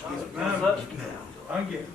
Şimdi pazar, Hangi?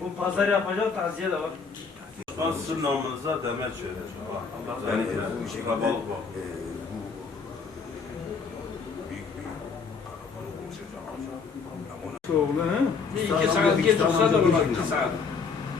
bu pazar yapacak taziye de var. Ben sizin namınıza demet söyleyeceğim. Yani bu şekilde e, bu ona Oğlu he? İki saat gecikse de olur iki saat.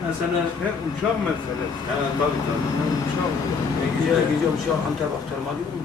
Mesela He uçak meselesi. Evet tabii tabii. Uçak. Gece gece uçağı Antep aktarma diyor mu?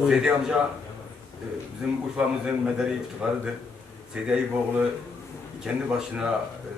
Seydi amca e, bizim Urfa'mızın medeni iftiharıdır. Seydi Eyüboğlu kendi başına e,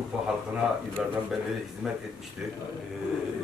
Urfa halkına yıllardan beri hizmet etmiştir. E,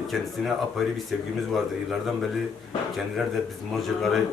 Kendisine apayrı bir sevgimiz vardı. Yıllardan beri kendileri de biz Macarları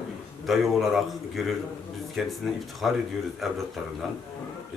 dayı olarak görür. Biz kendisine iftihar ediyoruz evlatlarından.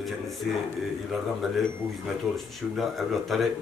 Kendisi yıllardan beri bu hizmeti oluşturduğunda evlatları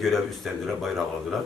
görev üstlendiler, bayrak aldılar.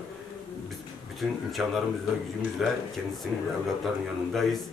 Bütün imkanlarımızla, gücümüzle kendisinin ve evlatların yanındayız.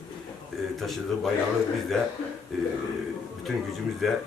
E, taşıdığı bayrağı biz de e, bütün gücümüzle e,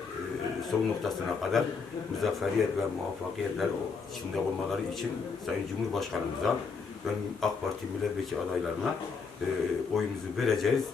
son noktasına kadar muzafferiyet ve muvaffakiyetler içinde olmaları için Sayın Cumhurbaşkanımıza ve AK Parti milletvekili adaylarına e, oyumuzu vereceğiz.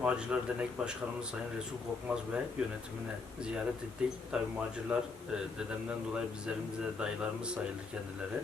Muhacirler Dernek Başkanımız Sayın Resul Korkmaz ve yönetimine ziyaret ettik. Tabii muhacirler e, dedemden dolayı bizlerimize dayılarımız sayılır kendileri.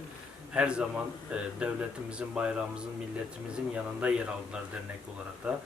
Her zaman e, devletimizin, bayrağımızın, milletimizin yanında yer aldılar dernek olarak da.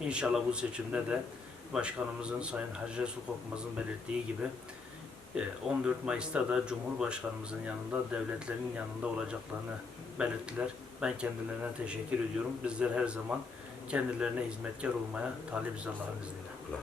İnşallah bu seçimde de başkanımızın Sayın Hacı Resul Korkmaz'ın belirttiği gibi e, 14 Mayıs'ta da Cumhurbaşkanımızın yanında, devletlerinin yanında olacaklarını belirttiler. Ben kendilerine teşekkür ediyorum. Bizler her zaman kendilerine hizmetkar olmaya talibiz Allah'ın izniyle.